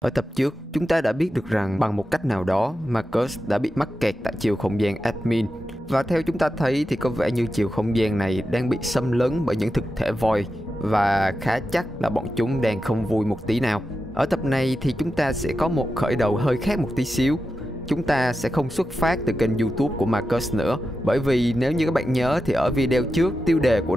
Ở tập trước, chúng ta đã biết được rằng bằng một cách nào đó, Marcus đã bị mắc kẹt tại chiều không gian admin. Và theo chúng ta thấy thì có vẻ như chiều không gian này đang bị xâm lấn bởi những thực thể voi và khá chắc là bọn chúng đang không vui một tí nào. Ở tập này thì chúng ta sẽ có một khởi đầu hơi khác một tí xíu. Chúng ta sẽ không xuất phát từ kênh YouTube của Marcus nữa, bởi vì nếu như các bạn nhớ thì ở video trước tiêu đề của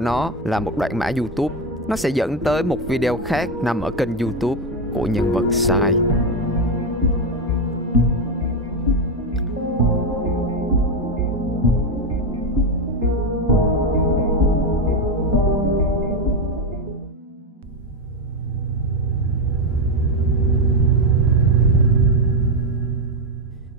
nó là một đoạn mã YouTube. Nó sẽ dẫn tới một video khác nằm ở kênh YouTube của nhân vật sai.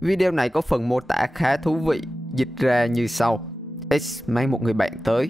Video này có phần mô tả khá thú vị, dịch ra như sau. X mang một người bạn tới.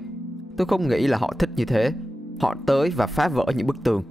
Tôi không nghĩ là họ thích như thế. Họ tới và phá vỡ những bức tường.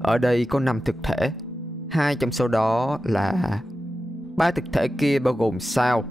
Ở đây có 5 thực thể. Hai trong số đó là ba thực thể kia bao gồm Sao,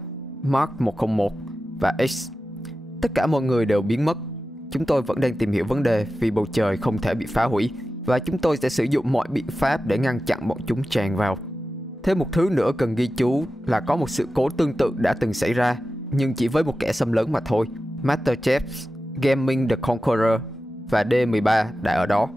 Mark 101 và X. Tất cả mọi người đều biến mất. Chúng tôi vẫn đang tìm hiểu vấn đề vì bầu trời không thể bị phá hủy và chúng tôi sẽ sử dụng mọi biện pháp để ngăn chặn bọn chúng tràn vào. Thêm một thứ nữa cần ghi chú là có một sự cố tương tự đã từng xảy ra, nhưng chỉ với một kẻ xâm lấn mà thôi. Masterchef, Gaming the Conqueror và D13 đã ở đó.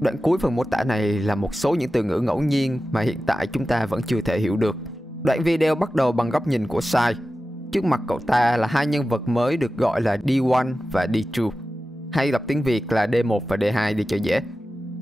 Đoạn cuối phần mô tả này là một số những từ ngữ ngẫu nhiên mà hiện tại chúng ta vẫn chưa thể hiểu được. Đoạn video bắt đầu bằng góc nhìn của Sai. Trước mặt cậu ta là hai nhân vật mới được gọi là D1 và D2, hay đọc tiếng Việt là D1 và D2 đi cho dễ.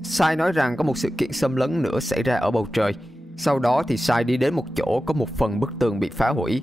Sai nói rằng có một sự kiện xâm lấn nữa xảy ra ở bầu trời – sau đó thì Sai đi đến một chỗ có một phần bức tường bị phá hủy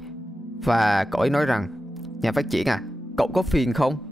Và cậu ấy nói rằng Nhà phát triển à, cậu có phiền không?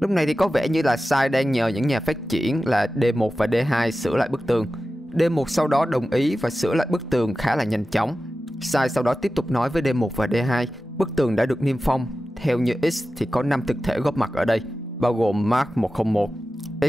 Lúc này thì có vẻ như là Sai đang nhờ những nhà phát triển là D1 và D2 sửa lại bức tường. D1 sau đó đồng ý và sửa lại bức tường khá là nhanh chóng. Sai sau đó tiếp tục nói với D1 và D2 Bức tường đã được niêm phong. Theo như X thì có 5 thực thể góp mặt ở đây Bao gồm Mark 101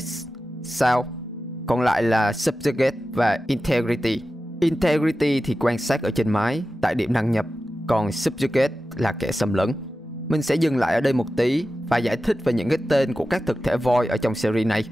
X, Sao Còn lại là Subjugate và Integrity. Integrity thì quan sát ở trên máy tại điểm đăng nhập, còn Subjugate là kẻ xâm lấn. Mình sẽ dừng lại ở đây một tí và giải thích về những cái tên của các thực thể voi ở trong series này.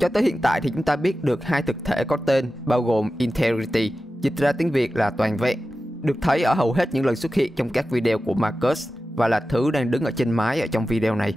Cho tới hiện tại thì chúng ta biết được hai thực thể có tên bao gồm Integrity, dịch ra tiếng Việt là toàn vẹn, được thấy ở hầu hết những lần xuất hiện trong các video của Marcus và là thứ đang đứng ở trên mái ở trong video này.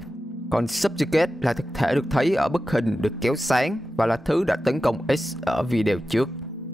Còn Subjugate là thực thể được thấy ở bức hình được kéo sáng và là thứ đã tấn công X ở video trước.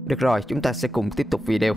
Được rồi, chúng ta sẽ cùng tiếp tục video.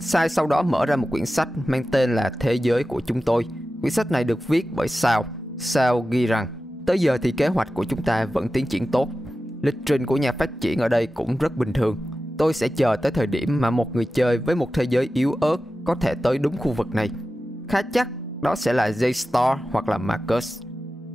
Sai sau đó mở ra một quyển sách mang tên là Thế giới của chúng tôi. Quyển sách này được viết bởi Sao. Sao ghi rằng, tới giờ thì kế hoạch của chúng ta vẫn tiến triển tốt. Lịch trình của nhà phát triển ở đây cũng rất bình thường. Tôi sẽ chờ tới thời điểm mà một người chơi với một thế giới yếu ớt có thể tới đúng khu vực này. Khá chắc đó sẽ là J-Star hoặc là Marcus.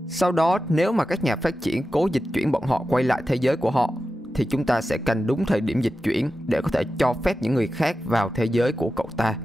Sau đó nếu mà các nhà phát triển cố dịch chuyển bọn họ quay lại thế giới của họ thì chúng ta sẽ canh đúng thời điểm dịch chuyển để có thể cho phép những người khác vào thế giới của cậu ta.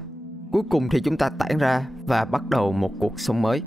Cuối cùng thì chúng ta tản ra và bắt đầu một cuộc sống mới.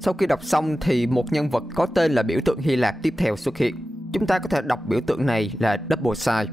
Sau khi đọc xong thì một nhân vật có tên là biểu tượng Hy Lạp tiếp theo xuất hiện. Chúng ta có thể đọc biểu tượng này là Double Sai.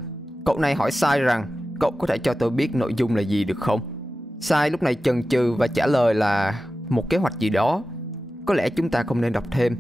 Cậu này hỏi Sai rằng, cậu có thể cho tôi biết nội dung là gì được không? Sai lúc này chần chừ và trả lời là, một kế hoạch gì đó. Có lẽ chúng ta không nên đọc thêm.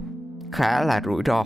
Khá là rủi ro.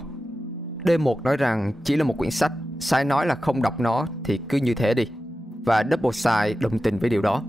D1 nói rằng, chỉ là một quyển sách Sai nói là không đọc nó thì cứ như thế đi Và Double Sai đồng tình với điều đó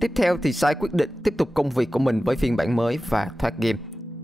Tiếp theo thì Sai quyết định tiếp tục công việc của mình với phiên bản mới và thoát game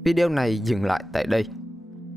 Video này dừng lại tại đây.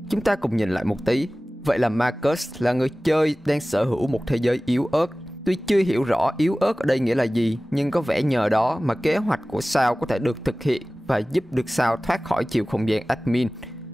Chúng ta cùng nhìn lại một tí. Vậy là Marcus là người chơi đang sở hữu một thế giới yếu ớt. Tuy chưa hiểu rõ yếu ớt ở đây nghĩa là gì, Nhưng có vẻ nhờ đó mà kế hoạch của Sao có thể được thực hiện Và giúp được Sao thoát khỏi chiều không gian admin.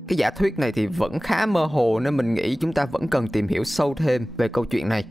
Cái giả thuyết này thì vẫn khá mơ hồ nên mình nghĩ chúng ta vẫn cần tìm hiểu sâu thêm về câu chuyện này.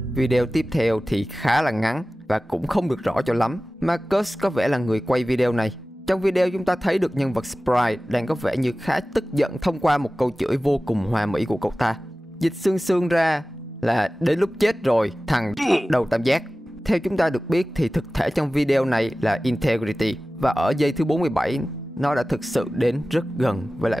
Video tiếp theo thì khá là ngắn và cũng không được rõ cho lắm. Marcus có vẻ là người quay video này. Trong video chúng ta thấy được nhân vật Sprite đang có vẻ như khá tức giận thông qua một câu chửi vô cùng hòa mỹ của cậu ta. Dịch xương xương ra là đến lúc chết rồi, thằng đầu tam giác theo chúng ta được biết thì thực thể trong video này là Integrity và ở giây thứ 47 nó đã thực sự đến rất gần với lại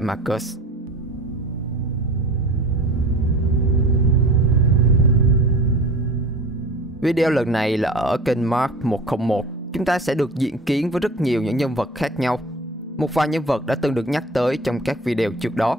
Marcus. Video lần này là ở kênh Mark 101 Chúng ta sẽ được diện kiến với rất nhiều những nhân vật khác nhau Một vài nhân vật đã từng được nhắc tới trong các video trước đó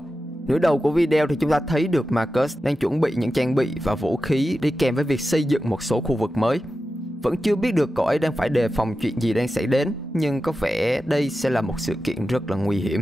Nửa đầu của video thì chúng ta thấy được Marcus đang chuẩn bị những trang bị và vũ khí đi kèm với việc xây dựng một số khu vực mới. Vẫn chưa biết được cậu ấy đang phải đề phòng chuyện gì đang xảy đến, nhưng có vẻ đây sẽ là một sự kiện rất là nguy hiểm.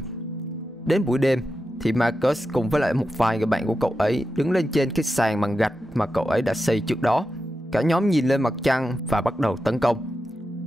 Đến buổi đêm thì Marcus cùng với lại một vài người bạn của cậu ấy đứng lên trên cái sàn bằng gạch mà cậu ấy đã xây trước đó. Cả nhóm nhìn lên mặt trăng và bắt đầu tấn công.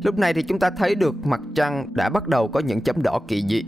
Lúc này thì chúng ta thấy được mặt trăng đã bắt đầu có những chấm đỏ kỳ dị.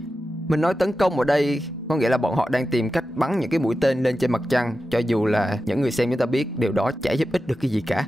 Mình nói tấn công ở đây có nghĩa là bọn họ đang tìm cách bắn những cái mũi tên lên trên mặt trăng, cho dù là những người xem chúng ta biết điều đó chả giúp ích được cái gì cả.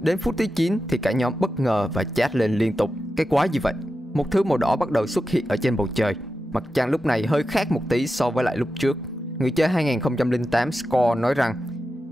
Đến phút thứ 9 thì cả nhóm bất ngờ và chat lên liên tục. Cái quái gì vậy? Một thứ màu đỏ bắt đầu xuất hiện ở trên bầu trời. Mặt trăng lúc này hơi khác một tí so với lại lúc trước. Người chơi 2008 Score nói rằng,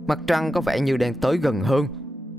mặt trăng có vẻ như đang tới gần hơn.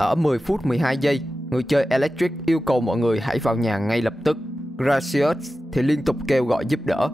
Ở 10 phút 12 giây, người chơi Electric yêu cầu mọi người hãy vào nhà ngay lập tức. Gracious thì liên tục kêu gọi giúp đỡ.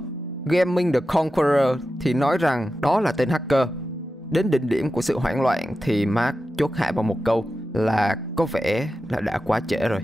Gaming the Conqueror thì nói rằng đó là tên hacker. Đến đỉnh điểm của sự hoảng loạn thì Mark chốt hạ bằng một câu là có vẻ là đã quá trễ rồi.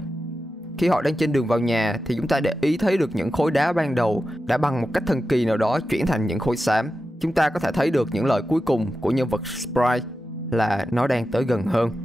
Khi họ đang trên đường vào nhà thì chúng ta để ý thấy được những khối đá ban đầu đã bằng một cách thần kỳ nào đó chuyển thành những khối xám. Chúng ta có thể thấy được những lời cuối cùng của nhân vật Sprite là nó đang tới gần hơn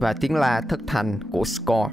và tiếng la thất thành của Score.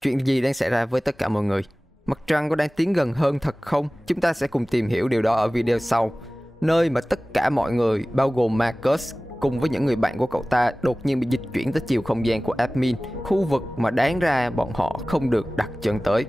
Chuyện gì đang xảy ra với tất cả mọi người? Mặt trăng có đang tiến gần hơn thật không? Chúng ta sẽ cùng tìm hiểu điều đó ở video sau. Nơi mà tất cả mọi người, bao gồm Marcus, cùng với những người bạn của cậu ta đột nhiên bị dịch chuyển tới chiều không gian của admin, khu vực mà đáng ra bọn họ không được đặt chân tới.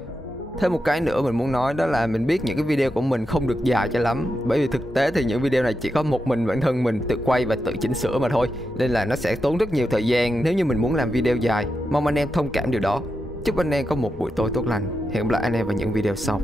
Thêm một cái nữa mình muốn nói đó là mình biết những cái video của mình không được dài cho lắm. Bởi vì thực tế thì những video này chỉ có một mình bản thân mình tự quay và tự chỉnh sửa mà thôi. Nên là nó sẽ tốn rất nhiều thời gian nếu như mình muốn làm video dài. Mong anh em thông cảm điều đó. Chúc anh em có một buổi tối tốt lành. Hẹn gặp lại anh em vào những video sau.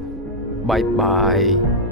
Bye bye.